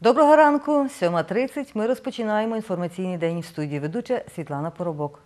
Доброго ранку, 7.30. Ми розпочинаємо інформаційний день в студії ведуча Світлана Поробок.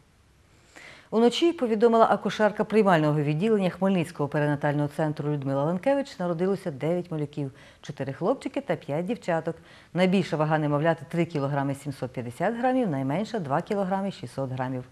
Уночі повідомила акушерка приймального відділення Хмельницького перинатального центру Людмила Ланкевич. Народилося 9 малюків, 4 хлопчики та 5 дівчаток. Найбільша вага немовляти 3 кг 750 грамів, найменша 2 кг 600 грамів.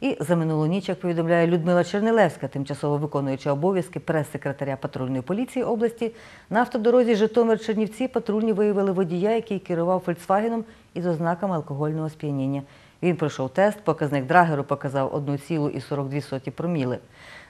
І за минулу ніч, як повідомляє Людмила Чернилевська, тимчасово виконуюча обов'язки прес-секретаря патрульної поліції області, на автодорозі Житомир-Чернівці патрульні виявили водія, який керував «Фольксвагеном» із ознаками алкогольного сп'яніння. Він пройшов тест, показник драгеру показав 1,42 проміли.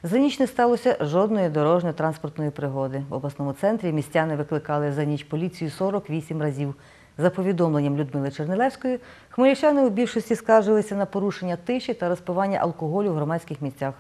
За ніч не сталося жодної дорожньо-транспортної пригоди. В обласному центрі містяни викликали за ніч поліцію 48 разів. За повідомленням Людмили Чернилевської, хмельничани у більшості скаржилися на порушення тиші та розпивання алкоголю в громадських місцях.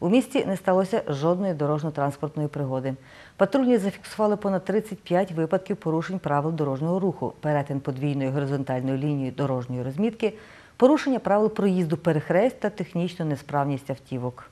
У місті не сталося жодної дорожньо-транспортної пригоди. Патрульні зафіксували понад 35 випадків порушень правил дорожнього руху, перетин подвійної горизонтальної лінії дорожньої розмітки, порушення правил проїзду перехрест та технічну несправність автівок.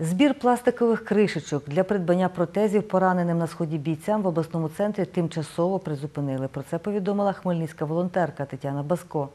Збір пластикових кришечок для придбання протезів пораненим на сході бійцям в обласному центрі тимчасово призупинили. Про це повідомила хмельницька волонтерка Тетяна Баско.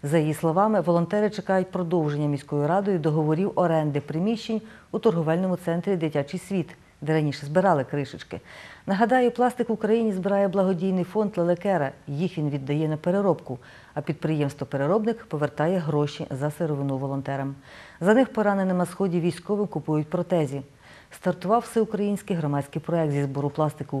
За її словами, волонтери чекають продовження міською радою договорів оренди приміщень у торговельному центрі Дитячий світ, де раніше збирали кришечки. Нагадаю, пластик в Україні збирає благодійний фонд Лелекера. Їх він віддає на переробку, а підприємство-переробник повертає гроші за сировину волонтерам. За них пораненим на сході військовим купують протезі. Стартував всеукраїнський громадський проект зі збору пластику у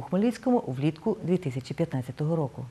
Хмельницькому влітку 2015 року.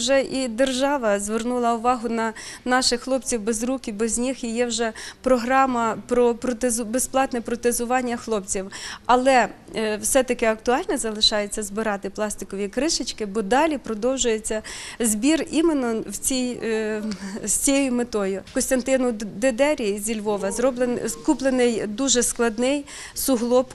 Вже і держава звернула увагу на наших хлопців без рук і без ніг. І є вже програма про протезу, безплатне протезування хлопців. Але е, все-таки актуально залишається збирати пластикові кришечки, бо далі продовжується збір іменно в цій, е, з цією метою. Костянтину Дедері зі Львова зроблений куплений дуже складний суглоб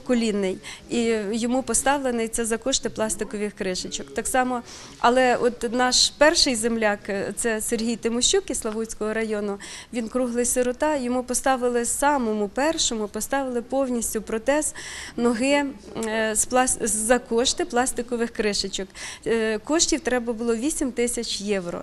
колінний, і йому поставлений це за кошти пластикових кришечок. Так само, але от наш перший земляк е, це Сергій Тимощук із Славутського району. Він круглий сирота. Йому поставили самому першому, поставили повністю протез ноги е, за кошти пластикових кришечок. Е, Коштів треба було 8 тисяч євро.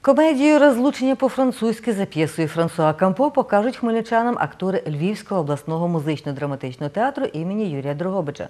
Комедію Розлучення по-французьки за п'єсою Франсуа Кампо покажуть хмельничанам актори Львівського обласного музично-драматичного театру імені Юрія Дрогобича.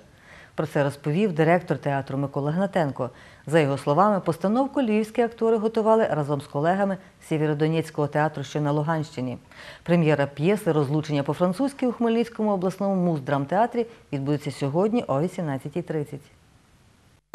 Про це розповів директор театру Микола Гнатенко. За його словами, постановку львівські актори готували разом з колегами Сєвєродонецького театру, що на Луганщині. Прем'єра п'єси Розлучення по-французьки у Хмельницькому обласному муздрамтеатрі відбудеться сьогодні о 18.30.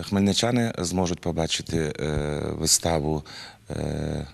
Хмельничани зможуть побачити е, виставу е,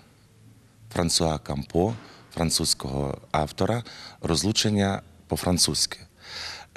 Франсуа Кампо, французького автора, розлучення по-французьки.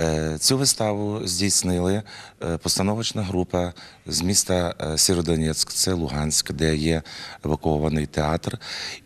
Е, Цю виставу здійснили е, постановочна група з міста е, Сєвєродонецьк, це Луганськ, де є евакуований театр.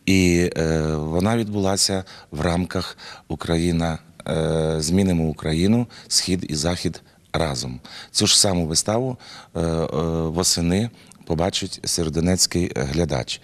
І вона відбулася в рамках Україна змінимо Україну, Схід і Захід разом. Цю ж саму виставу восени побачить сєвєродонецький глядач.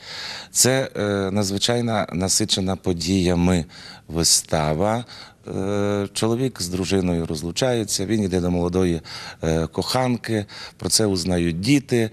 Це надзвичайно насичена подіями вистава. Е, Чоловік з дружиною розлучається, він йде до молодої е, коханки, про це узнають діти.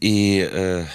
І е,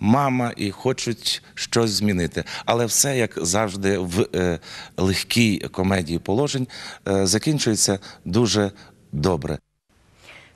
мама і хочуть щось змінити. Але все, як завжди, в легкій комедії положень закінчується дуже добре.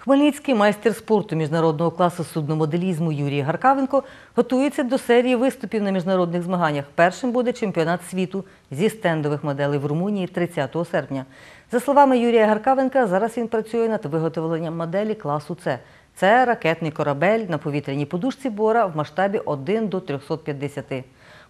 Хмельницький майстер спорту міжнародного класу судномоделізму Юрій Гаркавенко готується до серії виступів на міжнародних змаганнях. Першим буде чемпіонат світу зі стендових моделей в Румунії 30 серпня. За словами Юрія Гаркавенка, зараз він працює над виготовленням моделі класу С. Це ракетний корабель на повітряній подушці Бора в масштабі 1 до 350.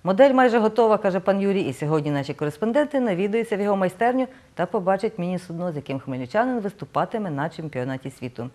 Модель майже готова, каже пан Юрій, і сьогодні наші кореспонденти навідуються в його майстерню та побачать міні-судно, з яким хмельничанин виступатиме на чемпіонаті світу.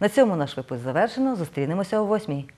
На цьому наш випуск завершено. Зустрінемося о восьмій.